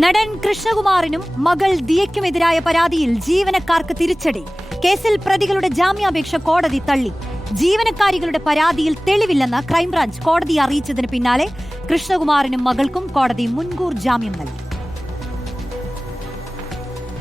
നടൻ കൃഷ്ണകുമാറിനും മകൾ ദിയയ്ക്കുമെതിരായ പരാതിയിൽ ജീവനക്കാർക്ക് തിരിച്ചടി. കേസിൽ പ്രതികളുടെ ജാമ്യാപേക്ഷ കോടതി തള്ളി. ജീവനക്കാരികളുടെ പരാതിയിൽ തെളിവില്ലെന്ന് ക്രൈംബ്രാഞ്ച് കോടതിയെ അറിയിച്ചതിന് പിന്നാലെ കൃഷ്ണകുമാറിനും മകൾക്കും കോടതി മുൻകൂർ ജാമ്യം നൽകി.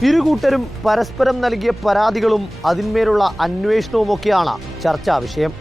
ഇരുകൂട്ടരും പരസ്പരം നൽകിയ പരാതികളും അതിന്മേലുള്ള അന്വേഷണവുമൊക്കെയാണ് ചർച്ചാ വിഷയം.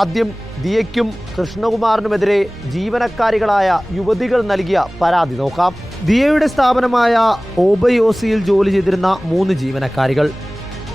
ആദ്യം ദിയയ്ക്കും കൃഷ്ണകുമാറിനുമെതിരെ ജീവനക്കാരികളായ യുവതികൾ നൽകിയ പരാതി നോക്കാം. ദിയയുടെ സ്ഥാപനമായ ഓബയോസിയിൽ ജോലി ചെയ്തിരുന്ന മൂന്ന് ജീവനക്കാരികൾ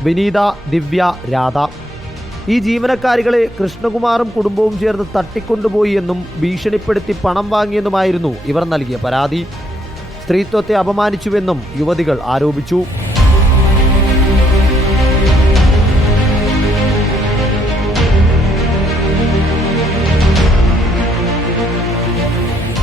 വിനീത ദിവ്യ രാധ. ഈ ജീവനക്കാരികളെ കൃഷ്ണകുമാറും കുടുംബവും ചേർന്ന് തട്ടിക്കൊണ്ടുപോയി എന്നും ഭീഷണിപ്പെടുത്തി പണം വാങ്ങിയെന്നുമായിരുന്നു ഇവർ നൽകിയ പരാതി. സ്ത്രീത്വത്തെ അപമാനിച്ചുവെന്നും യുവതികൾ ആരോപിച്ചു.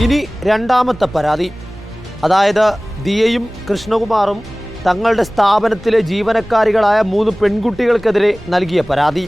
ഇനി രണ്ടാമത്തെ പരാതി. അതായത് ദിയയും കൃഷ്ണകുമാറും തങ്ങളുടെ സ്ഥാപനത്തിലെ ജീവനക്കാരികളായ മൂന്ന് പെൺകുട്ടികൾക്കെതിരെ നൽകിയ പരാതി.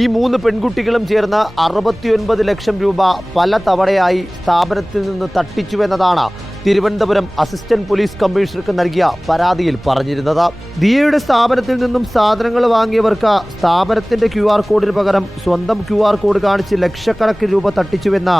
ഈ മൂന്ന് പെൺകുട്ടികളും ചേർന്ന് അറുപത്തിയൊൻപത് ലക്ഷം രൂപ പല തവണയായി സ്ഥാപനത്തിൽ നിന്ന് തട്ടിച്ചുവെന്നതാണ് തിരുവനന്തപുരം അസിസ്റ്റന്റ് പോലീസ് കമ്മീഷണർക്ക് നൽകിയ പരാതിയിൽ പറഞ്ഞിരുന്നത്. ദിയയുടെ സ്ഥാപനത്തിൽ നിന്നും സാധനങ്ങൾ വാങ്ങിയവർക്ക് സ്ഥാപനത്തിന്റെ ക്യു കോഡിന് പകരം സ്വന്തം ക്യു കോഡ് കാണിച്ച് ലക്ഷക്കണക്കിന് രൂപ തട്ടിച്ചുവെന്ന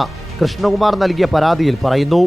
കൃഷ്ണകുമാർ നൽകിയ പരാതിയിൽ പറയുന്നു.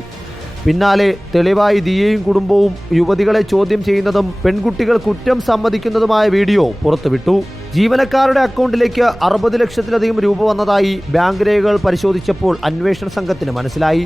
പിന്നാലെ തെളിവായി ദിയയും കുടുംബവും യുവതികളെ ചോദ്യം ചെയ്യുന്നതും പെൺകുട്ടികൾ കുറ്റം സമ്മതിക്കുന്നതുമായ വീഡിയോ പുറത്തുവിട്ടു. ജീവനക്കാരുടെ അക്കൗണ്ടിലേക്ക് അറുപത് ലക്ഷത്തിലധികം രൂപ വന്നതായി ബാങ്ക് രേഖകൾ പരിശോധിച്ചപ്പോൾ അന്വേഷണ സംഘത്തിന് മനസ്സിലായി.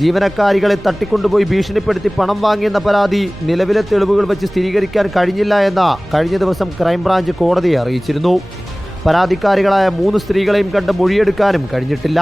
ജീവനക്കാരികളെ തട്ടിക്കൊണ്ടുപോയി ഭീഷണിപ്പെടുത്തി പണം വാങ്ങിയെന്ന പരാതി നിലവിലെ തെളിവുകൾ വെച്ച് സ്ഥിരീകരിക്കാൻ കഴിഞ്ഞില്ല എന്ന കഴിഞ്ഞ ദിവസം ക്രൈംബ്രാഞ്ച് കോടതിയെ അറിയിച്ചിരുന്നു. പരാതിക്കാരികളായ മൂന്ന് സ്ത്രീകളെയും കണ്ട് മൊഴിയെടുക്കാനും കഴിഞ്ഞിട്ടില്ല.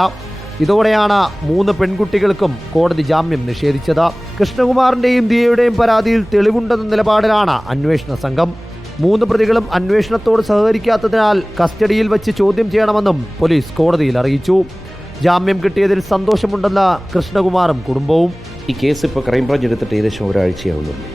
ഇതോടെയാണ് മൂന്ന് പെൺകുട്ടികൾക്കും കോടതി ജാമ്യം നിഷേധിച്ചത്. കൃഷ്ണകുമാറിന്റെയും ദിയയുടെയും പരാതിയിൽ തെളിവുണ്ടെന്ന നിലപാടിലാണ് അന്വേഷണ സംഘം. മൂന്ന് പ്രതികളും അന്വേഷണത്തോട് സഹകരിക്കാത്തതിനാൽ കസ്റ്റഡിയിൽ വെച്ച് ചോദ്യം ചെയ്യണമെന്നും പോലീസ് കോടതിയിൽ അറിയിച്ചു. ജാമ്യം കിട്ടിയതിൽ സന്തോഷമുണ്ടെന്ന് കൃഷ്ണകുമാറും കുടുംബവും. ഈ കേസ് ഇപ്പോൾ ക്രൈംബ്രാഞ്ച് എടുത്തിട്ട് ഏകദേശം ഒരാഴ്ചയാവുന്നുണ്ട്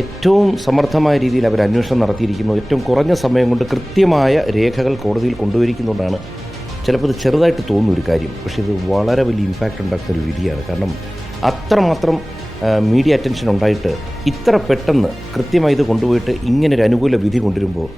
ഏറ്റവും സമർത്ഥമായ രീതിയിൽ അവർ അന്വേഷണം നടത്തിയിരിക്കുന്നു. ഏറ്റവും കുറഞ്ഞ സമയം കൊണ്ട് കൃത്യമായ രേഖകൾ കോടതിയിൽ കൊണ്ടുവരിക്കുന്നതുകൊണ്ടാണ് ചിലപ്പോൾ ഇത് ചെറുതായിട്ട് തോന്നുന്ന ഒരു കാര്യം. പക്ഷേ ഇത് വളരെ വലിയ ഇമ്പാക്റ്റ് ഉണ്ടാക്കുന്ന ഒരു വിധിയാണ്. കാരണം അത്രമാത്രം മീഡിയ അറ്റൻഷൻ ഉണ്ടായിട്ട് ഇത്ര പെട്ടെന്ന് കൃത്യമായി ഇത് കൊണ്ടുപോയിട്ട് ഇങ്ങനെ ഒരു അനുകൂല വിധി കൊണ്ടുവരുമ്പോൾ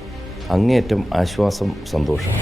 അങ്ങേയറ്റം ആശ്വാസം സന്തോഷം.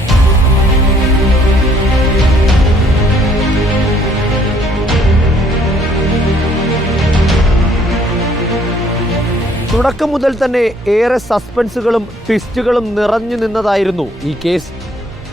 തുടക്കം മുതൽ തന്നെ ഏറെ സസ്പെൻസുകളും ട്വിസ്റ്റുകളും നിറഞ്ഞു നിന്നതായിരുന്നു ഈ കേസ്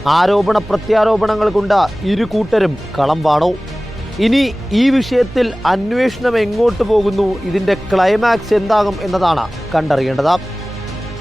ആരോപണ പ്രത്യാരോപണങ്ങൾ കൊണ്ട് ഇരു കൂട്ടരും കളം വാണോ? ഇനി ഈ വിഷയത്തിൽ അന്വേഷണം എങ്ങോട്ട് പോകുന്നു? ഇതിന്റെ ക്ലൈമാക്സ് എന്താകും എന്നതാണ് കണ്ടറിയേണ്ടത്.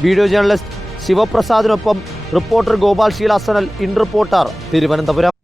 വീഡിയോ ജേർണലിസ്റ്റ് ശിവപ്രസാദിനൊപ്പം റിപ്പോർട്ടർ ഗോപാൽ ശീലാസനൽ ഇൻ റിപ്പോർട്ടർ തിരുവനന്തപുരം.